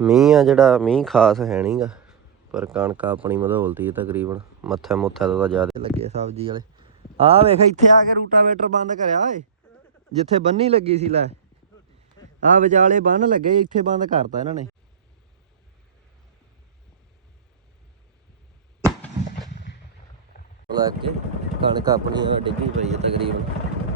ਮੀਂਹ ਆ ਜਿਹੜਾ, ਮੀਂਹ ਖਾਸ ਹੈ ਨਹੀਂਗਾ ਪਰ ਕਣਕ ਆਪਣੀ ਮਧੌਲਤੀ ਹੈ ਤਕਰੀਬਨ, ਮੱਥਾ ਮੁੱਥੇ ਤਾਂ ਜ਼ਿਆਦਾ ਲੱਗੇ ਸਬਜ਼ੀ ਵਾਲੇ। ਆ ਵੇਖ, ਇੱਥੇ ਆ ਕੇ ਰੂਟਾਵੇਟਰ ਬੰਦ ਕਰਿਆ ਓਏ, ਜਿੱਥੇ ਬੰਨੀ ਲੱਗੀ ਸੀ ਲੈ। ਆ ਵਿਚਾਲੇ ਬੰਨ ਲੱਗੇ, ਇੱਥੇ ਬੰਦ ਕਰਤਾ ਇਹਨਾਂ ਨੇ। ਲੱਗ ਕੇ ਕਣਕ ਆਪਣੀ ਡਿੱਗੀ ਪਈ ਹੈ ਤਕਰੀਬਨ।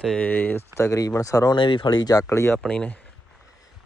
ਤੇ ਤਕਰੀਬਨ ਸਰੋਂ ਨੇ ਵੀ ਫਲੀ ਚੱਕ ਲਈ ਆਪਣੀ ਨੇ।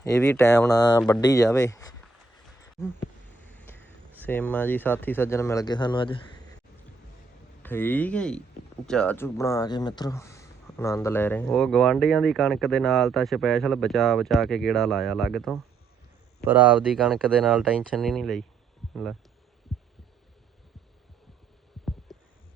ਇਹ ਵੀ ਟਾਈਮ ਨਾਲ ਵੱਢੀ ਜਾਵੇ। ਸੇਮਾ ਜੀ ਸਾਥੀ ਸੱਜਣ ਮਿਲ ਗਏ ਸਾਨੂੰ ਅੱਜ। ਠੀਕ ਹੈ ਜੀ। ਚਾਹ ਚੂ ਬਣਾ ਕੇ ਮਿੱਤਰੋ ਆਨੰਦ ਲੈ ਰਹੇ। ਉਹ ਗਵਾਂਢੀਆਂ ਦੀ ਕਣਕ ਦੇ ਨਾਲ ਤਾਂ ਸਪੈਸ਼ਲ ਬਚਾ ਬਚਾ ਕੇ ਗੇੜਾ ਲਾਇਆ ਅਲੱਗ ਤੋਂ। ਪਰ ਆਪਦੀ ਕਣਕ ਦੇ ਨਾਲ ਟੈਨਸ਼ਨ ਹੀ ਨਹੀਂ ਲਈ। ਲੈ।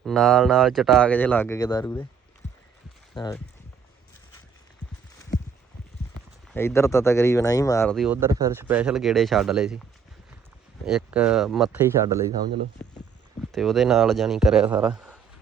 ਨਾਲ ਨਾਲ ਚਟਾਕ ਜੇ ਲੱਗ ਗਏ ਦਾਰੂ ਦੇ। ਹਾਂ ਇੱਧਰ ਤਾਂ ਤਕਰੀਬਨ ਹੀ ਮਾਰਦੀ, ਉਧਰ ਫਿਰ ਸਪੈਸ਼ਲ ਗੇੜੇ ਛੱਡ ਲਏ ਸੀ। ਇੱਕ ਮੱਥੇ ਹੀ ਛੱਡ ਲਈ ਸਮਝ ਲਓ। ਤੇ ਉਹਦੇ ਨਾਲ ਜਾਣੀ ਕਰਿਆ ਸਾਰਾ।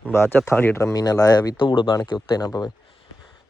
ਬਾਅਦ ਚ ਹੱਥਾਂ ਦੀ ਡਰਮੀ ਨਾਲ ਲਾਇਆ ਵੀ ਧੂੜ ਬਣ ਕੇ ਉੱਤੇ ਨਾ ਪਵੇ।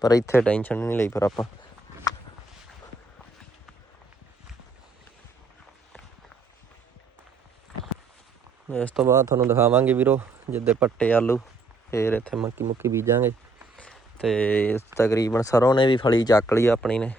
ਪਰ ਇੱਥੇ ਟੈਨਸ਼ਨ ਨਹੀਂ ਲਈ ਫਿਰ ਆਪਾਂ। ਇਸ ਤੋਂ ਬਾਅਦ ਤੁਹਾਨੂੰ ਦਿਖਾਵਾਂਗੇ ਵੀਰੋ, ਜਿੱਦੇ ਪੱਟੇ ਆਲੂ, ਫੇਰ ਇੱਥੇ ਮੱਕੀ ਮੁੱਕੀ ਬੀਜਾਂਗੇ। ਤੇ ਤਕਰੀਬਨ ਸਰੋਂ ਨੇ ਵੀ ਫਲੀ ਚੱਕ ਲਈ ਆਪਣੀ ਨੇ।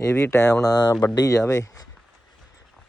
ਇਹ ਵੀ ਟਾਈਮ ਨਾਲ ਵੱਢੀ ਜਾਵੇ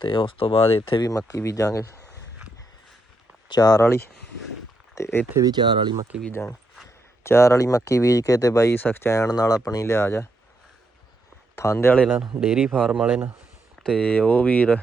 ਤੇ ਉਸ ਤੋਂ ਬਾਅਦ ਇੱਥੇ ਵੀ ਮੱਕੀ ਬੀਜਾਂਗੇ। ਚਾਰ ਵਾਲੀ ਤੇ ਇੱਥੇ ਵੀ ਚਾਰ ਵਾਲੀ ਮੱਕੀ ਬੀਜਾਂਗੇ। ਚਾਰ ਵਾਲੀ ਮੱਕੀ ਬੀਜ ਕੇ ਤੇ ਬਾਈ ਸਖਚੈਨ ਨਾਲ ਆਪਣੀ ਲਿਆ ਜਾ। ਥਾਂਦੇ ਵਾਲੇ ਨਾਲ, ਡੇਰੀ ਫਾਰਮ ਵਾਲੇ ਨਾਲ ਤੇ ਉਹ ਵੀਰ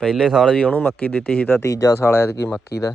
ਪਹਿਲੇ ਸਾਲ ਵੀ ਉਹਨੂੰ ਮੱਕੀ ਦਿੱਤੀ ਸੀ ਤਾਂ ਤੀਜਾ ਸਾਲ ਐਤਕੀ ਮੱਕੀ ਦਾ।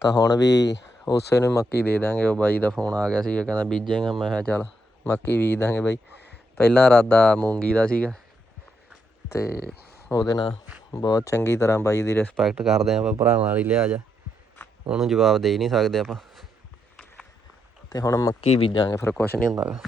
ਤਾਂ ਹੁਣ ਵੀ ਉਸੇ ਨੂੰ ਮੱਕੀ ਦੇ ਦਾਂਗੇ ਉਹ ਬਾਈ ਦਾ ਫੋਨ ਆ ਗਿਆ ਸੀਗਾ, ਕਹਿੰਦਾ ਬੀਜੇਗਾ। ਮੈਂ ਕਿਹਾ ਚੱਲ ਮੱਕੀ ਬੀਜ ਦਾਂਗੇ ਬਾਈ। ਪਹਿਲਾਂ ਇਰਾਦਾ ਮੂੰਗੀ ਦਾ ਸੀਗਾ ਤੇ ਉਹਦੇ ਨਾਲ ਬਹੁਤ ਚੰਗੀ ਤਰ੍ਹਾਂ ਬਾਈ ਦੀ ਰਿਸਪੈਕਟ ਕਰਦੇ ਆਪਾਂ, ਭਰਾਵਾਂ ਵਾਲੀ ਲਿਹਾਜ਼ ਆ। ਉਹਨੂੰ ਜਵਾਬ ਦੇ ਹੀ ਨਹੀਂ ਸਕਦੇ ਆਪਾਂ। ਤੇ ਹੁਣ ਮੱਕੀ ਬੀਜਾਂਗੇ, ਫਿਰ ਕੁਛ ਨਹੀਂ ਹੁੰਦਾ ਗਾ।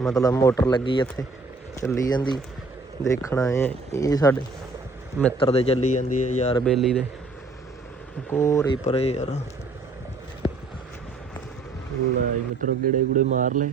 ਮਤਲਬ ਮੋਟਰ ਲੱਗੀ ਇੱਥੇ, ਚੱਲੀ ਜਾਂਦੀ। ਦੇਖਣਾ ਆਏ ਇਹ ਸਾਡੇ ਮਿੱਤਰ ਦੇ ਚੱਲੀ ਜਾਂਦੀ ਹੈ ਯਾਰ ਬੇਲੀ ਦੇ। ਕੋਰੇ ਪਰੇ ਯਾਰ। ਲੈ ਜੀ ਮਿੱਤਰੋ, ਗੇੜੇ ਗੁੜੇ ਮਾਰ ਲਏ।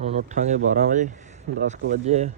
ਹੁਣ ਉੱਠਾਂਗੇ 12 ਵਜੇ 10 ਕੁ ਵਜੇ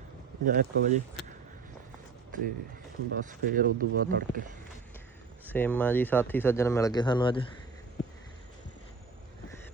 ਜਾਂ 1 ਵਜੇ। ਤੇ ਬਸ ਫੇਰ ਉਦੋਂ ਬਾਅਦ ਤੜਕੇ। ਸੇਮਾ ਜੀ, ਸਾਥੀ ਸੱਜਣ ਮਿਲ ਗਏ ਸਾਨੂੰ ਅੱਜ।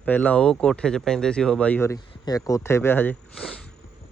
ਪਹਿਲਾਂ ਉਹ ਕੋਠੇ 'ਚ ਪੈਂਦੇ ਸੀ ਉਹ ਬਾਈ ਹੋਰੀ, ਇੱਕ ਉੱਥੇ ਪਿਆ ਹਜੇ।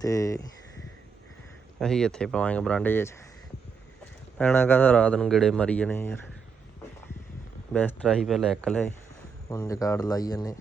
ਤੇ ਅਸੀਂ ਇੱਥੇ ਪਾਵਾਂਗੇ ਬਰਾਂਡੇ 'ਚ। ਪੈਣਾ ਕਾ ਰਾਤ ਨੂੰ ਗੇੜੇ ਮਰੀ ਜਾਣੇ ਯਾਰ। ਬਿਸਤਰਾ ਹੀ ਪਹਿਲਾਂ ਇੱਕ ਲਿਆਏ ਹੁਣ ਜਗਾੜ ਲਾਈ ਜਾਂਦੇ।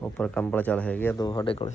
ਉੱਪਰ ਕੰਬਲ ਚੱਲ ਹੈਗੇ ਆ ਦੋ ਸਾਡੇ ਕੋਲੇ।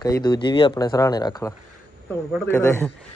ਕਈ ਦੂਜੀ ਵੀ ਆਪਣੇ ਸਰਾਣੇ ਰੱਖ ਲਾ। ਕਿਤੇ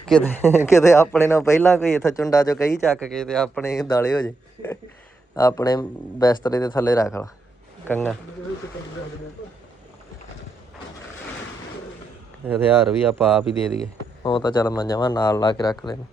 ਕਿਤੇ ਕਿਤੇ ਆਪਣੇ ਨਾਲ ਪਹਿਲਾਂ ਕੋਈ ਇੱਥੇ ਚੁੰਡਾ ਚੋਂ ਕਈ ਚੱਕ ਕੇ ਤੇ ਆਪਣੇ ਦਾਲੇ ਹੋ ਜੇ। ਆਪਣੇ ਬਿਸਤਰੇ ਦੇ ਥੱਲੇ ਰੱਖ ਲਾ ਕੰਗਾ। ਹਥਿਆਰ ਵੀ ਆਪਾਂ ਆਪ ਹੀ ਦੇ ਦਈਏ। ਉਹ ਤਾਂ ਚੱਲ ਮੈਂ ਜਾਵਾਂ ਨਾਲ ਲਾ ਕੇ ਰੱਖ ਲੈਣਾ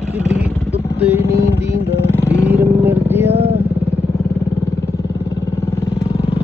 ਕੁੜੀ ਉੱਤੇ ਨਹੀਂ ਦੀਂਦਾ ਵੀਰ ਮਿਰਜਿਆ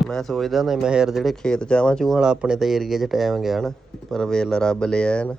ਮੈਂ ਸੋਚਦਾ ਹੁੰਦਾ ਮੈਂ ਯਾਰ ਜਿਹੜੇ ਖੇਤ ਚਾਵਾਂ ਚੂਹਾਂ ਵਾਲਾ ਆਪਣੇ ਤੇ ਏਰੀਏ 'ਚ ਟਾਈਮ ਗਿਆ ਨਾ, ਪਰ ਵੇਲ ਰੱਬ ਲਿਆ ਨਾ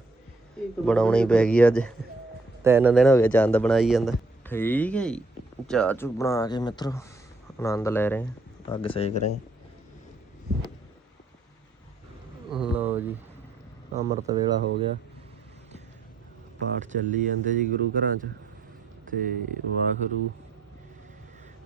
ਬਣਾਉਣੀ ਪੈ ਗਈ ਅੱਜ। ਤਿੰਨ ਦਿਨ ਹੋ ਗਏ ਚੰਦ ਬਣਾਈ ਜਾਂਦਾ। ਠੀਕ ਹੈ ਜੀ। ਚਾਹ ਚੂ ਬਣਾ ਕੇ ਮਿੱਤਰੋ, ਆਨੰਦ ਲੈ ਰਹੇ ਹਾਂ, ਅੱਗ ਸੇਕ ਰਹੇ ਹਾਂ। ਲਓ ਜੀ, ਅੰਮ੍ਰਿਤ ਵੇਲਾ ਹੋ ਗਿਆ। ਪਾਠ ਚੱਲੀ ਜਾਂਦੇ ਜੀ ਗੁਰੂ ਘਰਾਂ 'ਚ। ਤੇ ਵਾਹਿਗੁਰੂ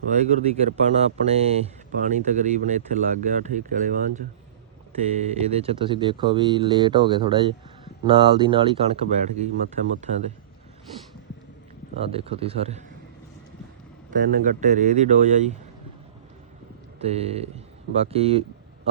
ਵਾਹਿਗੁਰੂ ਦੀ ਕਿਰਪਾ ਨਾਲ ਆਪਣੇ ਪਾਣੀ ਤਕਰੀਬਨ ਇੱਥੇ ਲੱਗ ਗਿਆ ਠੇਕੇ ਵਾਲੇ ਵਾਂ 'ਚ। ਤੇ ਇਹਦੇ 'ਚ ਤੁਸੀਂ ਦੇਖੋ ਵੀ ਲੇਟ ਹੋ ਗਏ ਥੋੜਾ ਜਿਹਾ। ਨਾਲ ਦੀ ਨਾਲ ਹੀ ਕਣਕ ਬੈਠ ਗਈ ਮੱਥੇ ਮੁੱਥਿਆਂ ਤੇ। ਆਹ ਦੇਖੋ ਤੁਸੀਂ ਸਾਰੇ। ਤਿੰਨ ਗੱਟੇ ਰੇਹ ਦੀ ਡੋਜ਼ ਆ ਜੀ। ਤੇ ਬਾਕੀ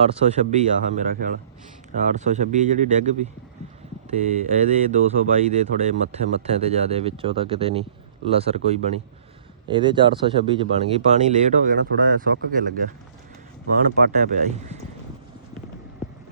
826 ਆਹਾ ਮੇਰਾ ਖਿਆਲ। 826 ਜਿਹੜੀ ਡਿੱਗ ਪਈ। ਤੇ ਇਹਦੇ 222 ਦੇ ਥੋੜੇ ਮੱਥੇ ਮੱਥਿਆਂ ਤੇ ਜ਼ਿਆਦੇ ਵਿੱਚੋਂ ਤਾਂ ਕਿਤੇ ਨਹੀਂ ਲਸਰ ਕੋਈ ਬਣੀ। ਇਹਦੇ 'ਚ 826 ਚ ਬਣ ਗਈ। ਪਾਣੀ ਲੇਟ ਹੋ ਗਿਆ ਨਾ ਥੋੜਾ ਜਿਹਾ ਸੁੱਕ ਕੇ ਲੱਗਿਆ। ਵਾਹਣ ਪਾਟਿਆ ਪਿਆ ਜੀ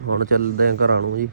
ਹੁਣ ਚੱਲਦੇ ਆ ਘਰਾਂ ਨੂੰ ਜੀ।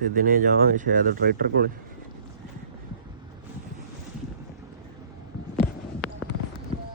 ਤੇ ਦਿਨੇ ਜਾਵਾਂਗੇ ਸ਼ਾਇਦ ਟਰੈਕਟਰ ਕੋਲੇ।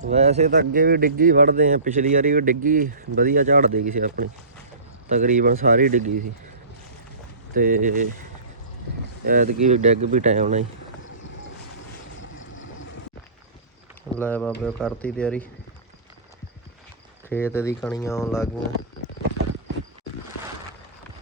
ਵੈਸੇ ਤਾਂ ਅੱਗੇ ਵੀ ਡਿੱਗੀ ਵੜਦੇ ਆ, ਪਿਛਲੀ ਵਾਰੀ ਵੀ ਡਿੱਗੀ। ਵਧੀਆ ਝਾੜ ਦੇ ਗਈ ਸੀ ਆਪਣੀ। ਤਕਰੀਬਨ ਸਾਰੀ ਡਿੱਗੀ ਸੀ। ਤੇ ਐਤਕੀ ਡੈਗ ਵੀ ਟਾਈਮ ਨਾਲ ਹੀ। ਲੈ ਬਾਬੇ ਕਰਤੀ ਤਿਆਰੀ। ਖੇਤ ਦੀ ਕਣੀਆਂ ਆਉਣ ਲੱਗ ਗਈਆਂ।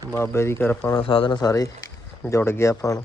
ਬਾਬੇ ਦੀ ਕਿਰਪਾ ਨਾਲ ਸਾਧਨ ਸਾਰੇ ਜੁੜ ਗਏ ਆਪਾਂ ਨੂੰ।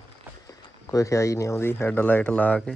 ਕੋਈ ਖਿਆਈ ਨਹੀਂ ਆਉਂਦੀ, ਹੈੱਡ ਲਾਈਟ ਲਾ ਕੇ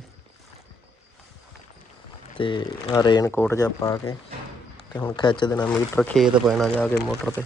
ਤੇ ਆ ਰੇਨ ਕੋਟ ਜਿਹਾ ਪਾ ਕੇ ਤੇ ਹੁਣ ਖਿੱਚ ਦੇਣਾ ਮੀਟਰ, ਖੇਤ ਪੈਣਾ ਜਾ ਕੇ ਮੋਟਰ ਤੇ।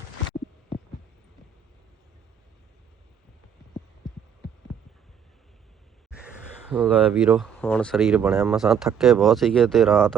ਲੈ ਵੀਰੋ, ਹੁਣ ਸਰੀਰ ਬਣਿਆ ਮਸਾਂ, ਥੱਕੇ ਬਹੁਤ ਸੀਗੇ ਤੇ ਰਾਤ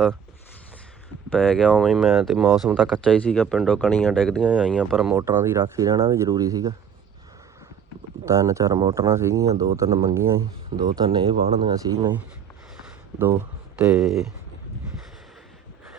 ਪੈ ਗਿਆ ਉਵੇਂ ਮੈਂ ਤੇ ਮੌਸਮ ਤਾਂ ਕੱਚਾ ਹੀ ਸੀਗਾ, ਪਿੰਡੋਂ ਕਣੀਆਂ ਡਿੱਗਦੀਆਂ ਆਈਆਂ, ਪਰ ਮੋਟਰਾਂ ਦੀ ਰਾਖੀ ਰਹਿਣਾ ਵੀ ਜ਼ਰੂਰੀ ਸੀਗਾ। ਤਿੰਨ ਚਾਰ ਮੋਟਰਾਂ ਸੀਗੀਆਂ, ਦੋ ਤਿੰਨ ਮੰਗੀਆਂ ਸੀ, ਦੋ ਤਿੰਨ ਇਹ ਵਾਹਣਦੀਆਂ ਸੀਗੀਆਂ ਦੋ ਤੇ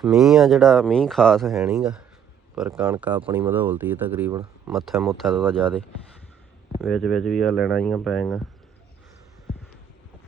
ਮੀਂਹ ਆ ਜਿਹੜਾ, ਮੀਂਹ ਖਾਸ ਹੈ ਨਹੀਂਗਾ, ਪਰ ਕਣਕ ਆਪਣੀ ਮਧੌਲਤੀ ਹੈ ਤਕਰੀਬਨ ਮੱਥੇ ਮੁੱਥੇ ਤੋਂ ਤਾਂ ਜ਼ਿਆਦੇ ਵਿੱਚ ਵਿੱਚ ਵੀ ਆ ਲੈਣਾ ਹੀ ਆ ਪੈਂਗਾ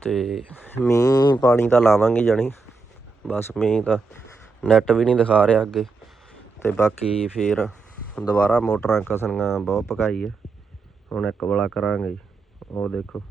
ਤੇ ਮੀਂਹ ਪਾਣੀ ਤਾਂ ਲਾਵਾਂਗੇ ਜਾਣੀ। ਬਸ ਮੀਂਹ ਤਾਂ ਨੈਟ ਵੀ ਨਹੀਂ ਦਿਖਾ ਰਿਹਾ ਅੱਗੇ। ਤੇ ਬਾਕੀ ਫੇਰ ਦੁਬਾਰਾ ਮੋਟਰਾਂ ਕਸਣੀਆਂ ਬਹੁਤ ਪਕਾਈ ਹੈ ਹੁਣ ਇੱਕ ਵਾਲਾ ਕਰਾਂਗੇ ਜੀ। ਉਹ ਦੇਖੋ।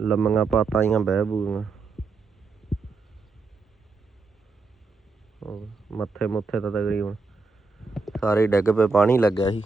ਲੰਮੀਆਂ ਪਾਤਾਂ ਆਈਆਂ ਬਹਿ ਬੂਗੀਆਂ ਮੱਥੇ ਮੁੱਥੇ ਤਾਂ ਤਕਰੀਬਨ ਸਾਰੇ ਡਿੱਗ ਪਏ, ਪਾਣੀ ਲੱਗਿਆ ਸੀ।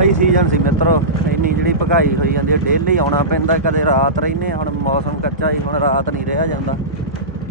ਆਹੀ ਸੀਜ਼ਨ ਸੀ ਮਿੱਤਰੋ। ਇੰਨੀ ਜਿਹੜੀ ਭਗਾਈ ਹੋਈ ਜਾਂਦੀ ਹੈ ਡੇਲੀ ਆਉਣਾ ਪੈਂਦਾ, ਕਦੇ ਰਾਤ ਰਹਿੰਦੇ ਹੁਣ ਮੌਸਮ ਕੱਚਾ ਹੀ, ਹੁਣ ਰਾਤ ਨਹੀਂ ਰਿਹਾ ਜਾਂਦਾ।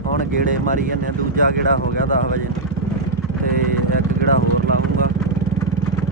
ਹੁਣ ਗੇੜੇ ਮਾਰੀ ਜਾਂਦੇ ਦੂਜਾ ਗੇੜਾ ਹੋ ਗਿਆ 10 ਵਜੇ। ਤੇ ਇੱਕ ਗੇੜਾ ਹੋਰ ਲਾਉਂਗਾ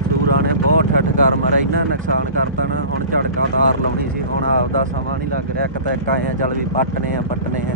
ਸੂਰਾਂ ਨੇ ਬਹੁਤ ਠੱਠ ਕਰ ਮਾਰਿਆ, ਇੰਨਾ ਨੁਕਸਾਨ ਕਰਤਾ ਨਾ, ਹੁਣ ਝੜਕਾ ਉਤਾਰ ਲਾਉਣੀ ਸੀ, ਹੁਣ ਆਪਦਾ ਸਮਾਂ ਨਹੀਂ ਲੱਗ ਰਿਹਾ, ਇੱਕ ਤਾਂ ਇੱਕ ਆਏ ਆ, ਚੱਲ ਵੀ ਪੱਟਨੇ ਆ ਪੱਟਨੇ ਆ।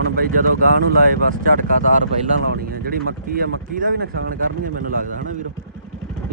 ਹੁਣ ਬਈ ਜਦੋਂ ਗਾਹ ਨੂੰ ਲਾਏ ਬਸ ਝਟਕਾ ਤਾਰ ਪਹਿਲਾਂ ਲਾਉਣੀ ਹੈ ਜਿਹੜੀ ਮੱਕੀ ਆ, ਮੱਕੀ ਦਾ ਵੀ ਨੁਕਸਾਨ ਕਰਨੀ ਹੈ ਮੈਨੂੰ ਲੱਗਦਾ, ਹਨਾ ਵੀਰੋ?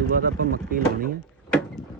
ਉਸ ਬਾਅਦ ਆਪਾਂ ਮੱਕੀ ਲਾਉਣੀ ਹੈ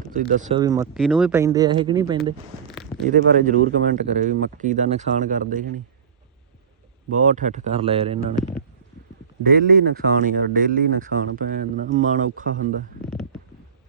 ਤੁਸੀਂ ਦੱਸਿਓ ਵੀ ਮੱਕੀ ਨੂੰ ਵੀ ਪੈਂਦੇ ਆ, ਇਹ ਕਿ ਨਹੀਂ ਪੈਂਦੇ? ਇਹਦੇ ਬਾਰੇ ਜਰੂਰ ਕਮੈਂਟ ਕਰਿਓ ਵੀ ਮੱਕੀ ਦਾ ਨੁਕਸਾਨ ਕਰਦੇ ਕਿ ਨਹੀਂ। ਬਹੁਤ ਠੱਠ ਕਰ ਲਿਆ ਯਾਰ ਇਹਨਾਂ ਨੇ। ਡੇਲੀ ਨੁਕਸਾਨ ਯਾਰ, ਡੇਲੀ ਨੁਕਸਾਨ ਭੈਣ ਨਾ ਮਨ ਔਖਾ ਹੁੰਦਾ।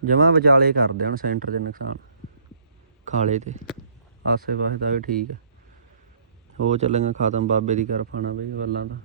ਜਮਾਂ ਵਿਚਾਲੇ ਕਰਦੇ ਹੁਣ ਸੈਂਟਰ 'ਚ ਨੁਕਸਾਨ। ਖਾਲੇ ਤੇ। ਆਸੇ ਪਾਸੇ ਦਾ ਵੀ ਠੀਕ ਹੈ ਹੋ ਚੱਲਾਂਗਾ ਖਾਤਮ, ਬਾਬੇ ਦੀ ਕਿਰਪਾ ਨਾਲ ਬਈ ਵੱਲਾਂ ਦਾ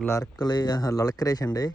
ਲੜਕਲੇ ਆਹ ਲਲਕਰੇ ਛੰਡੇ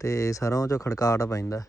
ਤੇ ਸਰੋਂ ਚੋਂ ਖੜਕਾਟ ਪੈਂਦਾ।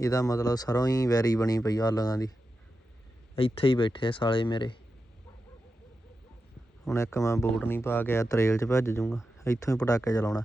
ਇਹਦਾ ਮਤਲਬ ਸਰੋਂ ਹੀ ਵੈਰੀ ਬਣੀ ਪਈ ਆਲੂਆਂ ਦੀ। ਇੱਥੇ ਹੀ ਬੈਠੇ ਸਾਲੇ ਮੇਰੇ। ਹੁਣ ਇੱਕ ਮੈਂ ਬੂਟ ਨਹੀਂ ਪਾ ਕੇ ਆ, ਤਰੇਲ 'ਚ ਭੱਜ ਜਾਊਂਗਾ ਇੱਥੋਂ ਹੀ ਪਟਾਕੇ ਚਲਾਉਣਾ।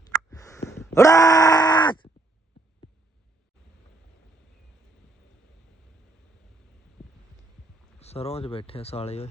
ਉੜਾ! ਸਰੋਂ 'ਚ ਬੈਠੇ ਆ ਸਾਲੇ, ਓਏ।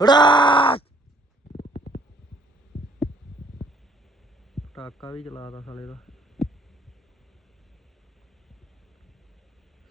ਉੜਾ ਪਟਾਕਾ ਵੀ ਚਲਾਦਾ ਸਾਲੇ ਦਾ।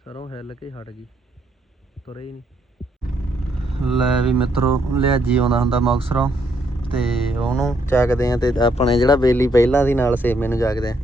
ਸਰੋਂ ਹਿੱਲ ਕੇ ਹਟ ਗਈ। ਤੁਰੇ ਹੀ ਨਹੀਂ। ਲੈ ਵੀ ਮਿੱਤਰੋ, ਲਿਆਜੀ ਆਉਂਦਾ ਹੁੰਦਾ ਮੁਕਸਰੋਂ ਤੇ ਉਹਨੂੰ ਚੱਕਦੇ ਆ ਤੇ ਆਪਣੇ ਜਿਹੜਾ ਬੇਲੀ ਪਹਿਲਾਂ ਦੀ ਨਾਲ ਸੇਮੇ ਨੂੰ ਚੱਕਦੇ ਆ।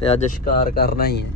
ਤੇ ਅੱਜ ਸ਼ਿਕਾਰ ਕਰਨਾ ਹੀ ਹੈ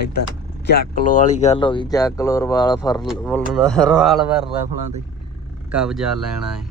ਅੱਜ ਤਾਂ ਚੱਕ ਲੋ ਵਾਲੀ ਗੱਲ ਹੋ ਗਈ ਚੱਕ ਲੋ ਰਵਾਲ ਫਰ ਰਵਾਲ ਵਰ ਰਫਲਾਂ ਤੇ ਕਬਜ਼ਾ ਲੈਣਾ ਹੈ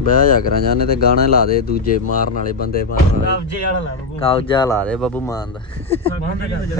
ਬਹਿ ਜਾ ਕਰਾਂ ਜਾਨੇ ਤੇ ਗਾਣਾ ਲਾ ਦੇ ਦੂਜੇ ਮਾਰਨ ਵਾਲੇ ਬੰਦੇ ਮਾਰਨ ਵਾਲੇ। ਕਬਜੇ ਵਾਲਾ ਲਾ ਲਓ। ਕਬਜ਼ਾ ਲਾ ਦੇ ਬੱਬੂ ਮਾਨ ਦਾ।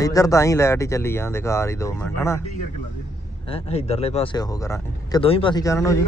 ਇੱਧਰ ਤਾਂ ਹੀ ਲਾਈਟ ਹੀ ਚੱਲੀ ਜਾਂਦੇ ਕਾਰ ਹੀ 2 ਮਿੰਟ ਹਨਾ? ਦੇ। ਹੈ? ਇਧਰਲੇ ਪਾਸੇ ਉਹ ਕਰਾਂਗੇ। ਕਿ ਦੋਹੀਂ ਪਾਸੇ ਕਰਨ ਹੋ ਜੀ?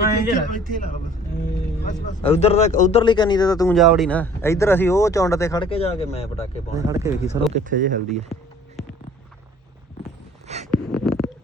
ਇੱਥੇ ਲਾ ਬਸ। ਬਸ ਉਧਰ ਤੱਕ ਉਧਰਲੀ ਕੰਨੀ ਤੇ ਤਾਂ ਤੂੰ ਜਾ ਵੜੀ ਨਾ। ਇੱਧਰ ਅਸੀਂ ਉਹ ਚੌਂਡ ਤੇ ਖੜ ਕੇ ਜਾ ਕੇ ਮੈਂ ਪਟਾਕੇ ਪਾਉਣੇ। ਖੜ ਕੇ ਵੇਖੀ ਸਰੋ ਕਿੱਥੇ ਜੇ ਹਲਦੀ ਹੈ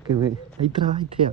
ਕਿਵੇਂ? ਇੱਧਰ ਆ, ਇੱਥੇ ਆ।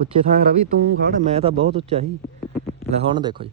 ਉੱਚੇ ਥਾਂ ਰਵੀ, ਤੂੰ ਖੜ, ਮੈਂ ਤਾਂ ਬਹੁਤ ਉੱਚਾ ਸੀ। ਲੈ ਹੁਣ ਦੇਖੋ ਜੀ।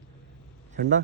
ਠੰਡਾ।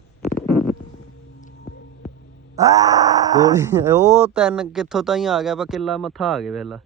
ਗੋਲੀ। ਉਹ ਤਿੰਨ ਕਿੱਥੋਂ ਤਾਈਂ ਆ ਗਿਆ ਪਾ ਕਿੱਲਾ ਮੱਥਾ ਆ ਗਿਆ ਵੇਲਾ।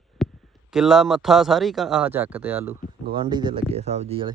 ਕਿੱਲਾ ਮੱਥਾ ਸਾਰੀ ਕ- ਆਹ ਚੱਕ ਤੇ ਆਲੂ। ਗਵਾਂਢੀ ਦੇ ਲੱਗੇ ਸਬਜ਼ੀ ਵਾਲੇ।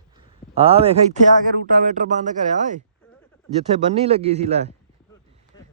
ਆਹ ਵੇਖ, ਇੱਥੇ ਆ ਕੇ ਰੂਟਾਵੇਟਰ ਬੰਦ ਕਰਿਆ ਓਏ। ਜਿੱਥੇ ਬੰਨੀ ਲੱਗੀ ਸੀ, ਲੈ।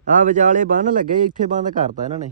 ਆਹ ਵਿਚਾਲੇ ਬੰਨ ਲੱਗੇ, ਇੱਥੇ ਬੰਦ ਕਰਤਾ ਇਹਨਾਂ ਨੇ।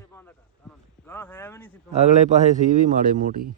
ਨਹੀਂ ਸੀ ਅਗਲੇ ਪਾਸੇ ਸੀ ਵੀ ਮਾੜੇ ਮੋਟੀ।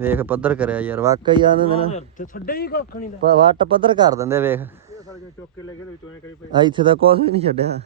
ਵੇਖ ਪੱਧਰ ਕਰਿਆ ਯਾਰ ਵਾਕਈ ਆ ਦਿੰਦੇ ਨਾ ਤੇ ਛੱਡੇ ਹੀ ਕੱਖ ਨਹੀਂ ਦਾ। ਵੱਟ ਪੱਧਰ ਕਰ ਦਿੰਦੇ ਵੇਖ। ਇਹ ਸਾਰੇ ਜੋ ਚੁੱਕ ਕੇ ਲੈ ਗਏ ਤੇ ਵਿੱਚੋਂ ਐ ਕਰੀ ਪਈ ਆ ਇੱਥੇ ਤਾਂ ਕੁਛ ਵੀ ਨਹੀਂ ਛੱਡਿਆ।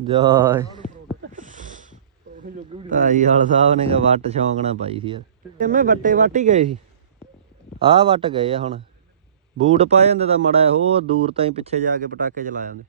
ਜਾ ਤਾਈ ਵਾਲ ਸਾਹਿਬ ਨੇ ਕਾ ਵੱਟ ਸ਼ੌਂਕ ਨਾਲ ਪਾਈ ਸੀ ਯਾਰ। ਇਹ ਮੈਂ ਵੱਟੇ ਵੱਟ ਹੀ ਗਏ ਸੀ। ਆਹ ਵੱਟ ਗਏ ਆ ਹੁਣ। ਬੂਟ ਪਾਏ ਹੁੰਦੇ ਤਾਂ ਮੜਾ ਉਹ ਦੂਰ ਤਾਈਂ ਪਿੱਛੇ ਜਾ ਕੇ ਪਟਾਕੇ ਚਲਾ ਜਾਂਦੇ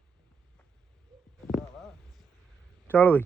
ਚੱਲ ਬਈ।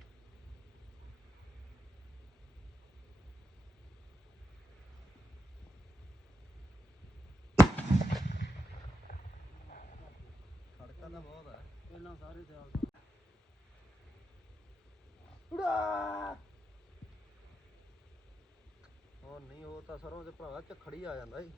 ਉਹ ਨਹੀਂ ਉਹ ਤਾਂ ਸਰੋਂ ਦੇ ਭਰਾਵਾ ਝੱਖੜ ਹੀ ਆ ਜਾਂਦਾ ਈ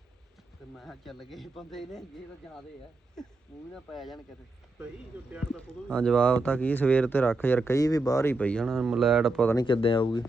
ਤੇ ਮੈਂ ਕਿਹਾ ਚੱਲ ਗਏ ਬੰਦੇ ਨੇ ਇਹ ਤਾਂ ਜ਼ਿਆਦੇ ਆ। ਮੂੰਹ ਨਾ ਪੈ ਜਾਣ ਕਿਤੇ। ਸਹੀ ਜੋ ਦਾ ਫੋਟੋ ਹਾਂ ਜਵਾਬ ਤਾਂ ਕੀ ਸਵੇਰ ਤੇ ਰੱਖ ਯਾਰ ਕਈ ਵੀ ਬਾਹਰ ਹੀ ਪਈ ਹਨਾ ਮਲੈਟ ਪਤਾ ਨਹੀਂ ਕਿੱਦਾਂ ਆਊਗੀ।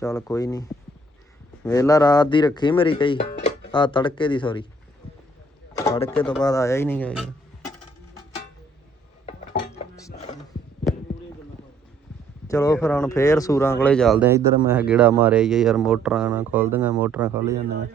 ਚੱਲ ਕੋਈ ਨਹੀਂ ਵੇਲਾ ਰਾਤ ਦੀ ਰੱਖੀ ਮੇਰੀ ਕਈ ਆ ਤੜਕੇ ਦੀ ਸੌਰੀ ਤੜਕੇ ਤੋਂ ਬਾਅਦ ਆਇਆ ਹੀ ਨਹੀਂ ਗਾ ਯਾਰ ਚਲੋ ਫਿਰ ਹੁਣ ਫੇਰ ਸੂਰਾਂ ਕੋਲੇ ਚੱਲਦੇ ਆ ਇੱਧਰ ਮੈਂ ਗੇੜਾ ਮਾਰਿਆ ਆ ਯਾਰ ਮੋਟਰਾਂ ਨਾ ਖੋਲ ਦੀਆਂ ਮੋਟਰਾਂ ਖੁੱਲ ਜਾਂਦੀਆਂ।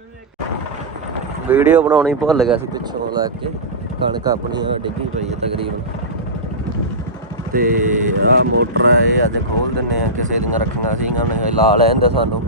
ਵੀਡੀਓ ਬਣਾਉਣੀ ਭੁੱਲ ਗਿਆ ਸੀ ਪਿੱਛੋਂ ਲੱਗ ਕੇ। ਕਣਕ ਆਪਣੀ ਆ ਡਿੱਗੀ ਪਈ ਹੈ ਤਕਰੀਬਨ। ਤੇ ਆ ਮੋਟਰਾਂ ਇਹ ਅੱਜ ਖੋਲ ਦਿੰਨੇ ਆ, ਕਿਸੇ ਦੀਆਂ ਰੱਖੀਆਂ ਸੀ ਇਹਨਾਂ ਨੇ ਲਾ ਲੈਂਦੇ ਸਾਨੂੰ।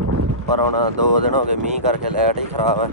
ਪਰ ਹੁਣ ਦੋ ਦਿਨ ਹੋ ਗਏ ਮੀਂਹ ਕਰਕੇ ਲਾਈਟ ਹੀ ਖਰਾਬ ਹੈ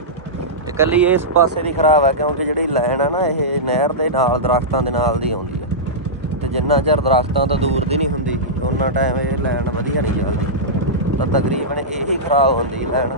ਤੇ ਕੱਲੀ ਇਸ ਪਾਸੇ ਦੀ ਖਰਾਬ ਹੈ ਕਿਉਂਕਿ ਜਿਹੜੀ ਲਾਈਨ ਆ ਨਾ, ਇਹ ਨਹਿਰ ਦੇ ਨਾਲ ਦਰਖਤਾਂ ਦੇ ਨਾਲ ਦੀ ਆਉਂਦੀ ਹੈ ਤੇ ਜਿੰਨਾ ਚਿਰ ਦਰਖਤਾਂ ਤੋਂ ਦੂਰ ਦੀ ਨਹੀਂ ਹੁੰਦੀ ਉਹਨਾਂ ਟਾਈਮ ਇਹ ਲਾਈਨ ਵਧੀਆ ਨਹੀਂ ਚੱਲਦੀ। ਤਾਂ ਤਕਰੀਬਨ ਇਹੀ ਖਰਾਬ ਹੁੰਦੀ ਲਾਈਨ।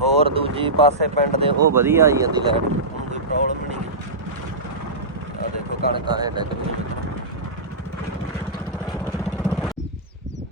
ਹੋਰ ਦੂਜੀ ਪਾਸੇ ਪਿੰਡ ਦੇ ਉਹ ਵਧੀਆ ਆਈ ਜਾਂਦੀ ਲਾਈਨ ਹੁਣ ਕੋਈ ਪ੍ਰੋਬਲਮ ਨਹੀਂ ਗਈ ਆ ਦੇਖੋ ਕਣਕਾਂ ਇਹ ਡਿੱਗ ਪਈ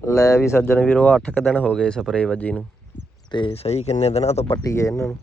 ਲੈ ਵੀ ਸੱਜਣ ਵੀਰੋ 8 ਕ ਦਿਨ ਹੋ ਗਏ ਸਪਰੇ ਵੱਜੀ ਨੂੰ, ਤੇ ਸਹੀ ਕਿੰਨੇ ਦਿਨਾਂ ਤੋਂ ਪੱਟੀ ਗਏ ਇਹਨਾਂ ਨੂੰ।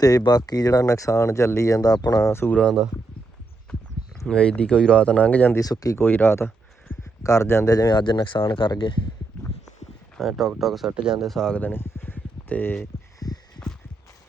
ਤੇ ਬਾਕੀ ਜਿਹੜਾ ਨੁਕਸਾਨ ਚੱਲੀ ਜਾਂਦਾ ਆਪਣਾ ਸੂਰਾਂ ਦਾ ਦੀ ਕੋਈ ਰਾਤ ਲੰਘ ਜਾਂਦੀ, ਸੁੱਕੀ ਕੋਈ ਰਾਤ। ਕਰ ਜਾਂਦੇ ਜਿਵੇਂ ਅੱਜ ਨੁਕਸਾਨ ਕਰ ਗਏ। ਐ ਟੋਕ ਟੋਕ ਸੱਟ ਜਾਂਦੇ ਸਾਗ ਦੇ ਨੇ ਤੇ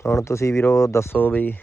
ਹੁਣ ਤੁਸੀਂ ਵੀਰੋ ਦੱਸੋ ਵੀ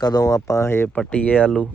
ਕਦੋਂ ਆਪਾਂ ਇਹ ਪੱਟੀਏ ਆਲੂ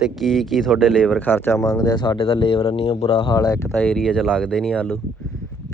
ਤੇ ਕੀ ਕੀ ਤੁਹਾਡੇ ਲੇਬਰ ਖਰਚਾ ਮੰਗਦੇ ਆ? ਸਾਡੇ ਤਾਂ ਲੇਬਰ ਨਹੀਂ ਬੁਰਾ ਹਾਲ ਹੈ ਇੱਕ ਤਾਂ ਏਰੀਆ 'ਚ ਲੱਗਦੇ ਨਹੀਂ ਆਲੂ।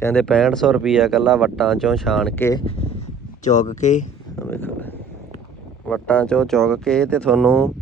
ਕਹਿੰਦੇ 6500 ਰੁਪਈਆ ਕੱਲਾ ਵੱਟਾਂ 'ਚੋਂ ਛਾਣ ਕੇ ਚੁਗ ਕੇ ਵੇਖੋ। ਵੱਟਾਂ 'ਚੋਂ ਚੁਗ ਕੇ ਤੇ ਤੁਹਾਨੂੰ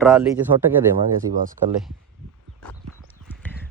ਟਰਾਲੀ 'ਚ ਸੁੱਟ ਕੇ ਦੇਵਾਂਗੇ ਅਸੀਂ ਬਸ ਕੱਲੇ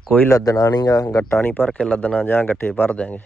ਕੋਈ ਲੱਦਣਾ ਨਹੀਂਗਾ ਗੱਟਾ ਨਹੀਂ ਭਰ ਕੇ ਲੱਦਣਾ ਜਾਂ ਗੱਠੇ ਭਰ ਦਿਆਂਗੇ।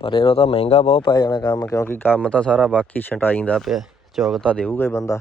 ਪਰ ਇਹ ਤਾਂ ਮਹਿੰਗਾ ਬਹੁਤ ਪੈ ਜਾਣਾ ਕੰਮ, ਕਿਉਂਕਿ ਕੰਮ ਤਾਂ ਸਾਰਾ ਬਾਕੀ ਛਟਾਈ ਦਾ ਪਿਆ। ਚੁਗ ਤਾਂ ਦੇਊਗਾ ਹੀ ਬੰਦਾ।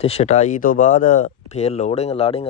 ਤੇ ਛਟਾਈ ਤੋਂ ਬਾਅਦ ਫੇਰ ਲੋਡਿੰਗ, ਲਾਡਿੰਗ,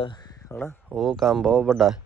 ਹਨਾ? ਉਹ ਕੰਮ ਬਹੁਤ ਵੱਡਾ। ਹੈ।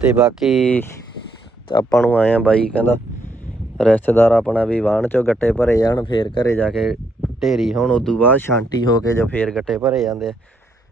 ਤੇ ਬਾਕੀ ਆਪਾਂ ਨੂੰ ਆਏ ਆ ਬਾਈ ਕਹਿੰਦਾ, ਰਿਸ਼ਤੇਦਾਰ ਆਪਣਾ ਵੀ ਵਾਹਣ ਚੋਂ ਗੱਟੇ ਭਰੇ ਜਾਣ, ਫੇਰ ਘਰੇ ਜਾ ਕੇ ਢੇਰੀ ਹੁਣ, ਉਦੋਂ ਬਾਅਦ ਸ਼ਾਂਤੀ ਹੋ ਕੇ ਜੋ ਫੇਰ ਗੱਟੇ ਭਰੇ ਜਾਂਦੇ ਆ।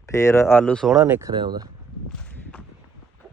ਫੇਰ ਆਲੂ ਸੋਹਣਾ ਨਿਖਰ ਆਉਂਦਾ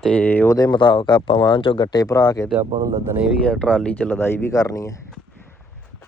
ਤੇ ਉਹਦੇ ਮੁਤਾਬਕ ਆਪਾਂ ਵਾਹਣ ਚੋਂ ਗੱਟੇ ਭਰਾ ਕੇ ਤੇ ਆਪਾਂ ਨੂੰ ਲੱਦਣੇ ਵੀ ਆ, ਟਰਾਲੀ 'ਚ ਲਦਾਈ ਵੀ ਕਰਨੀ ਹੈ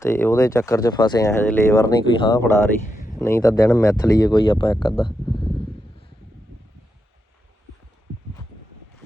ਤੇ ਉਹਦੇ ਚੱਕਰ 'ਚ ਫਸੇ ਆ, ਹਜੇ ਲੇਬਰ ਨਹੀਂ ਕੋਈ ਹਾਂ ਫੜਾ ਰਹੀ। ਨਹੀਂ ਤਾਂ ਦਿਨ ਮਿੱਥ ਲਈਏ ਕੋਈ ਆਪਾਂ ਇੱਕ ਅੱਧਾ।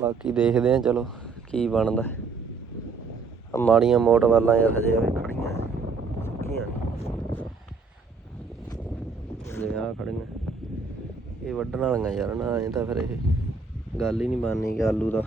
ਬਾਕੀ ਦੇਖਦੇ ਆ, ਚਲੋ ਕੀ ਬਣਦਾ। ਆਹ ਮਾੜੀਆਂ ਮੋਟ ਵਾਲਾਂ ਯਾਰ ਹਜੇ ਆਵੇ ਖੜੀਆਂ ਸੁੱਕੀਆਂ ਹਜੇ ਆ ਖੜੀਆਂ ਇਹ ਵੱਢਣ ਵਾਲੀਆਂ ਯਾਰ ਨਾ ਐ ਤਾਂ ਫਿਰ ਇਹ ਗੱਲ ਹੀ ਨਹੀਂ ਬਣਨੀ ਕਿ ਆਲੂ ਦਾ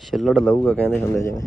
ਛਿੱਲੜ ਲਊਗਾ ਕਹਿੰਦੇ ਹੁੰਦੇ ਜਿਵੇਂ।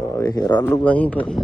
ਆ ਵੇਖ ਯਾਰ, ਆਲੂ ਆਹੀਂ ਪਏ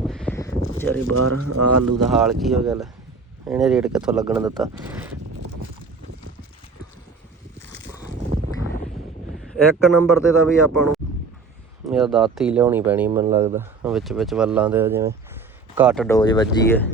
ਵਿਚਾਰੇ ਬਾਹਰ ਆਹ ਆਲੂ ਦਾ ਹਾਲ ਕੀ ਹੋ ਗਿਆ ਲੈ। ਇਹਨੇ ਰੇਟ ਕਿੱਥੋਂ ਲੱਗਣ ਦਿੱਤਾ? ਇੱਕ ਨੰਬਰ ਤੇ ਤਾਂ ਵੀ ਆਪਾਂ ਨੂੰ ਇਹ ਦਾਤੀ ਲਿਆਉਣੀ ਪੈਣੀ ਮੈਨੂੰ ਲੱਗਦਾ। ਵਿੱਚ ਵਿੱਚ ਵੱਲਾਂ ਦੇ ਜਿਵੇਂ ਘੱਟ ਡੋਜ਼ ਵੱਜੀ ਹੈ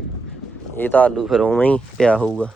ਇਹ ਤਾਂ ਆਲੂ ਫਿਰ ਉਵੇਂ ਹੀ ਪਿਆ ਹੋਊਗਾ।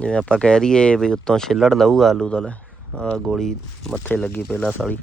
ਜਿਵੇਂ ਆਪਾਂ ਕਹਿ ਦਈਏ ਵੀ ਉੱਤੋਂ ਛਿੱਲੜ ਲਊਗਾ ਆਲੂ ਦਾ ਲੈ ਆ ਗੋਲੀ ਮੱਥੇ ਲੱਗੀ ਪਹਿਲਾਂ ਸਾਲੀ।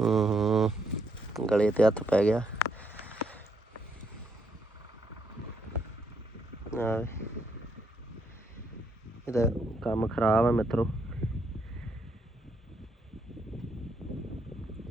ਹੂੰ ਹੂੰ ਗਲੇ ਤੇ ਹੱਥ ਪੈ ਗਿਆ। ਆ ਇਹਦਾ ਕੰਮ ਖਰਾਬ ਹੈ ਮਿੱਤਰੋ।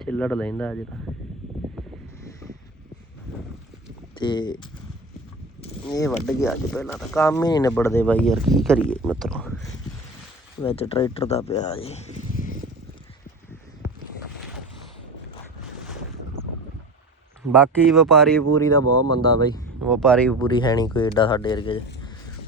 ਛਿੱਲੜ ਲੈਂਦਾ ਅਜੇ ਤਾਂ। ਤੇ ਇਹ ਵੱਢ ਗਿਆ ਅੱਜ ਪਹਿਲਾਂ ਤਾਂ ਕੰਮ ਹੀ ਨਹੀਂ ਨਿਬੜਦੇ ਬਾਈ ਯਾਰ, ਕੀ ਕਰੀਏ ਮਿੱਤਰੋ? ਵਿੱਚ ਟਰੈਕਟਰ ਦਾ ਪਿਆ ਜੀ। ਬਾਕੀ ਵਪਾਰੀ ਪੂਰੀ ਦਾ ਬਹੁਤ ਮੰਦਾ ਬਾਈ। ਵਪਾਰੀ ਪੂਰੀ ਹੈ ਨਹੀਂ ਕੋਈ ਏਡਾ ਸਾਡੇ ਏਰੀਏ 'ਚ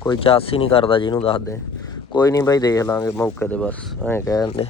ਕੋਈ ਚਾਸ ਹੀ ਨਹੀਂ ਕਰਦਾ ਜਿਹਨੂੰ ਦੱਸਦੇ। ਕੋਈ ਨਹੀਂ ਬਾਈ ਦੇਖ ਲਾਂਗੇ ਮੌਕੇ ਤੇ ਬਸ, ਐਂ ਕਹਿ ਦਿੰਦੇ।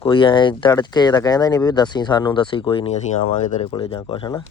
ਕੋਈ ਐ ਤੜਕੇ ਤਾਂ ਕਹਿੰਦਾ ਨਹੀਂ ਵੀ ਦੱਸੀ ਸਾਨੂੰ, ਦੱਸੀ ਕੋਈ ਨਹੀਂ, ਅਸੀਂ ਆਵਾਂਗੇ ਤੇਰੇ ਕੋਲੇ ਜਾਂ ਕੁਛ, ਹਨਾ?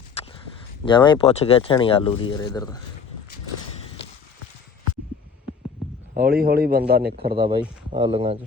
ਜਮਾਂ ਹੀ ਪੁੱਛ ਗਿਆ ਛਣੀ ਆਲੂ ਦੀ ਯਾਰ ਇਧਰ ਤਾਂ। ਹੌਲੀ ਹੌਲੀ ਬੰਦਾ ਨਿਖਰਦਾ ਬਾਈ, ਆਲੂਆਂ 'ਚ।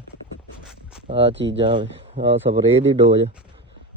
ਆ ਚੀਜ਼ਾਂ ਆ ਸਪਰੇਅ ਦੀ ਡੋਜ਼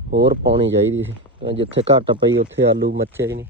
ਹੋਰ ਪਾਉਣੀ ਚਾਹੀਦੀ ਸੀ। ਜਿੱਥੇ ਘੱਟ ਪਈ ਉੱਥੇ ਆਲੂ ਮੱਚੇ ਹੀ ਨਹੀਂ।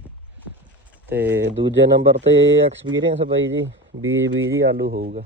ਤੇ ਦੂਜੇ ਨੰਬਰ ਤੇ ਐਕਸਪੀਰੀਅੰਸ ਬਾਈ ਜੀ, ਬੀਜ ਬੀਜ ਹੀ ਆਲੂ ਹੋਊਗਾ।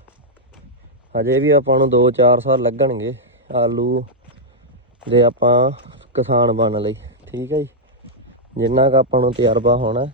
ਹਜੇ ਵੀ ਆਪਾਂ ਨੂੰ 2-4 ਸਾਲ ਲੱਗਣਗੇ ਆਲੂ ਦੇ ਆਪਾਂ ਕਿਸਾਨ ਬਣ ਲਈ, ਠੀਕ ਹੈ ਜੀ? ਜਿੰਨਾ ਕੁ ਆਪਾਂ ਨੂੰ ਤਜਰਬਾ ਹੋਣਾ,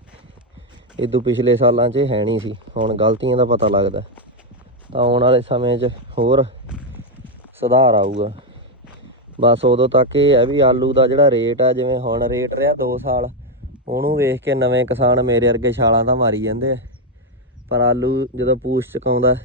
ਇਹ ਤੋਂ ਪਿਛਲੇ ਸਾਲਾਂ 'ਚ ਹੈ ਨਹੀਂ ਸੀ। ਹੁਣ ਗਲਤੀਆਂ ਦਾ ਪਤਾ ਲੱਗਦਾ। ਤਾਂ ਆਉਣ ਵਾਲੇ ਸਮੇਂ 'ਚ ਹੋਰ ਸੁਧਾਰ ਆਊਗਾ। ਬਸ ਉਦੋਂ ਤੱਕ ਇਹ ਹੈ ਵੀ ਆਲੂ ਦਾ ਜਿਹੜਾ ਰੇਟ ਆ, ਜਿਵੇਂ ਹੁਣ ਰੇਟ ਰਿਹਾ 2 ਸਾਲ, ਉਹਨੂੰ ਵੇਖ ਕੇ ਨਵੇਂ ਕਿਸਾਨ ਮੇਰੇ ਵਰਗੇ ਛਾਲਾਂ ਤਾਂ ਮਾਰੀ ਜਾਂਦੇ ਆ। ਪਰ ਆਲੂ ਜਦੋਂ ਪੂਛ ਚਕਾਉਂਦਾ,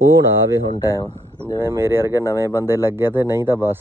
ਉਹ ਨਾ ਆਵੇ ਹੁਣ ਟਾਈਮ ਜਿਵੇਂ ਮੇਰੇ ਵਰਗੇ ਨਵੇਂ ਬੰਦੇ ਲੱਗੇ ਤੇ ਨਹੀਂ ਤਾਂ ਬਸ।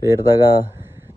ਫੇਰ ਤਾਂ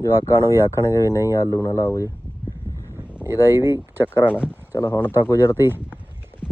ਜਵਾਕਾਂ ਨੂੰ ਵੀ ਆਖਣਗੇ ਵੀ ਨਹੀਂ, ਆਲੂ ਨਾ ਲਾਓ ਜੀ। ਇਹਦਾ ਇਹ ਵੀ ਚੱਕਰ ਆ ਨਾ। ਚਲੋ ਹੁਣ ਤਾਂ ਗੁਜ਼ਰਤੀ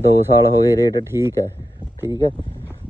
2 ਸਾਲ ਹੋ ਗਏ, ਰੇਟ ਠੀਕ ਹੈ। ਠੀਕ ਹੈ।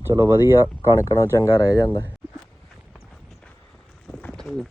ਚਲੋ ਵਧੀਆ, ਕਣਕ ਨਾਲ ਚੰਗਾ ਰਹਿ ਜਾਂਦਾ।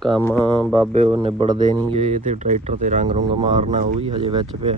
ਕੰਮ ਬਾਬੇ ਉਹ ਨਿਬੜਦੇ ਨਹੀਂ ਗਏ ਤੇ ਟਰੈਕਟਰ ਤੇ ਰੰਗ ਰੁੰਗ ਮਾਰਨਾ, ਉਹ ਵੀ ਹਜੇ ਵਿੱਚ ਪਿਆ।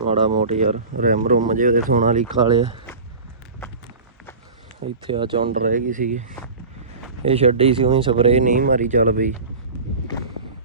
ਮਾੜਾ ਮੋਟੀ ਯਾਰ, ਰੈਮ ਰੁਮ ਜੇ ਉਹਦੇ ਸੋਨਾ ਲਈ ਕਾਲੇ ਇੱਥੇ ਆ ਚੌਂਡ ਰਹਿ ਗਈ ਸੀਗੀ। ਇਹ ਛੱਡੀ ਸੀ, ਉਹੀ ਸਪਰੇਅ ਨਹੀਂ ਮਾਰੀ, ਚੱਲ ਬਈ।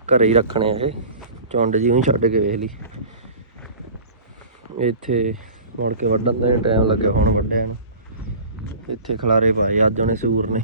ਘਰੇ ਹੀ ਰੱਖਣੇ ਇਹ। ਚੌਂਡ ਜੀ ਉਹੀ ਛੱਡ ਕੇ ਵੇਖ ਲਈ। ਇੱਥੇ ਮੁੜ ਕੇ ਵੱਢਣ ਦਾ ਟਾਈਮ ਲੱਗਿਆ ਹੁਣ ਵੱਢਿਆ ਨੂੰ। ਇੱਥੇ ਖਲਾਰੇ ਪਾਏ ਅੱਜ ਉਹਨੇ ਸੂਰ ਨੇ।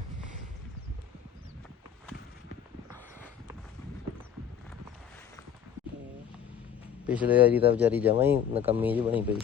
ਪਿਛਲੇ ਵਾਰੀ ਤਾਂ ਵਿਚਾਰੀ ਜਮਾਂ ਹੀ ਨਕੰਮੀ ਜਿਹੀ ਬਣੀ ਪਈ।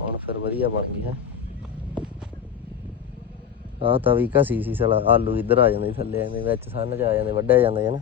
ਹੁਣ ਫਿਰ ਵਧੀਆ ਬਣ ਗਈ ਹੈ। ਆਹ ਤਾਂ ਵੀ ਘਸੀ ਸੀ ਸਲਾ ਆਲੂ ਇੱਧਰ ਆ ਜਾਂਦੇ ਥੱਲੇ ਆਂਦੇ ਵਿੱਚ ਸੰਨ ਚ ਆ ਜਾਂਦੇ ਵੱਢਿਆ ਜਾਂਦੇ ਹਨ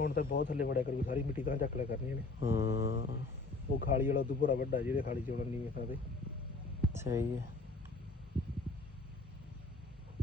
ਹੁਣ ਤਾਂ ਬਹੁਤ ਥੱਲੇ ਵੜਿਆ ਕਰੂ ਸਾਰੀ ਮਿੱਟੀ ਤਾਂ ਚੱਕ ਲਿਆ ਕਰਨੀਆਂ ਨੇ। ਹੂੰ। ਉਹ ਖਾਲੀ ਵਾਲਾ ਉਦੋਂ ਭਰਾ ਵੱਡਾ, ਜਿਹਦੇ ਖਾਲੀ ਚ ਉਹਨਾਂ ਨਹੀਂ ਖਾਦੇ ਸਹੀ ਹੈ।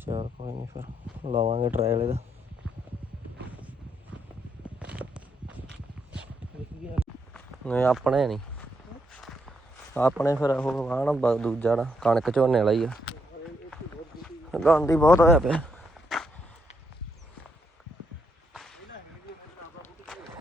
ਚਲ ਕੋਈ ਨਹੀਂ ਫਿਰ, ਲਾਵਾਂਗੇ ਟਰਾਇਲ ਇਹਦਾ। ਨਹੀਂ, ਆਪਣੇ ਨਹੀਂ। ਆਪਣੇ ਫਿਰ ਉਹ ਆਣ ਦੂਜਾ ਨਾ, ਕਣਕ ਝੋਨੇ ਵਾਲਾ ਹੀ ਆ। ਗਾਂਦੀ ਬਹੁਤ ਹੋਇਆ ਪਿਆ।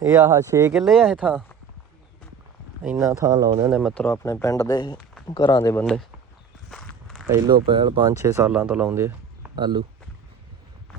ਇਹ ਆਹ 6 ਕਿੱਲੇ ਆ ਇਹ ਥਾਂ। ਇੰਨਾ ਥਾਂ ਲਾਉਂਦੇ ਹੁੰਦੇ ਮਿੱਤਰੋ, ਆਪਣੇ ਪਿੰਡ ਦੇ ਘਰਾਂ ਦੇ ਬੰਦੇ। ਪਹਿਲੋ ਪਹਿਲ 5-6 ਸਾਲਾਂ ਤੋਂ ਲਾਉਂਦੇ ਆ ਆਲੂ।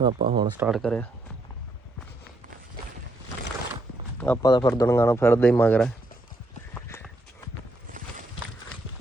ਆਪਾਂ ਹੁਣ ਸਟਾਰਟ ਕਰਿਆ। ਆਪਾਂ ਤਾਂ ਫਿਰ ਦੁਨੀਆਂ ਨੂੰ ਫਿਰਦੇ ਹੀ ਮਗਰ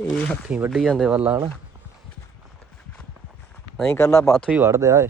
ਇਹ ਹੱਥੀਂ ਵੱਢੀ ਜਾਂਦੇ ਵੱਲਾ ਹਨਾ। ਨਹੀਂ ਕੱਲਾ ਬਾਥੋਂ ਹੀ ਵੜਦੇ ਆ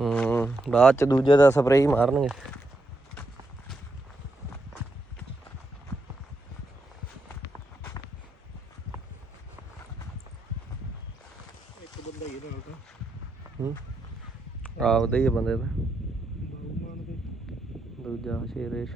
ਹੂੰ, ਬਾਅਦ ਚ ਦੂਜੇ ਦਾ ਸਪਰੇਅ ਹੀ ਮਾਰਨਗੇ ਇੱਕ ਬੰਦਾ ਹੀ ਨਾਲ ਤਾਂ ਹੂੰ ਆਪਦਾ ਹੀ ਆ ਬੰਦੇ ਦਾ ਦੂਜਾ ਸ਼ੇਰੇਸ਼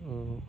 ਹੂੰ।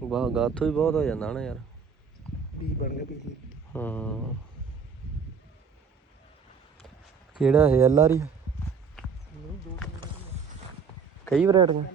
ਵਾਹ ਗਾਥੋਂ ਹੀ ਬਹੁਤ ਹੋ ਜਾਂਦਾ ਨਾ ਯਾਰ। ਵੀ ਬਣ ਗਿਆ ਪਿਛਲੀ। ਹਾਂ। ਕਿਹੜਾ ਹੈ ਐਲਆਰ ਕਈ ਵੈਰਾਈਟੀਆਂ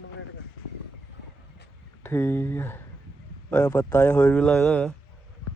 ਠੀਕ ਹੈ। ਪੱਤਾ ਜਿਹਾ ਹੋਰ ਵੀ ਲੱਗਦਾ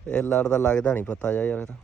ਐਲਆਰ ਦਾ ਲੱਗਦਾ ਨਹੀਂ ਪੱਤਾ ਜਿਹਾ ਯਾਰ ਇਹ ਤਾਂ।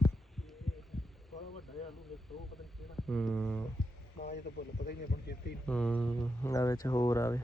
ਬੜਾ ਵੱਡਾ ਜਿਹਾ ਆਲੂ ਵੇਖੋ ਪਤਾ ਨਹੀਂ ਕਿਹੜਾ ਹੂੰ। ਨਾ ਇਹ ਤਾਂ ਭੁੱਲ ਪਤਾ ਹੀ ਨਹੀਂ ਆਪਾਂ ਚੇਤੇ ਹੂੰ ਆ ਵਿੱਚ ਹੋਰ ਆਵੇ।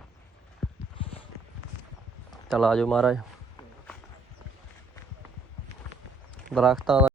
ਚਲ ਆਜੋ ਮਹਾਰਾਜ। ਦਰਖਤਾਂ ਦਾ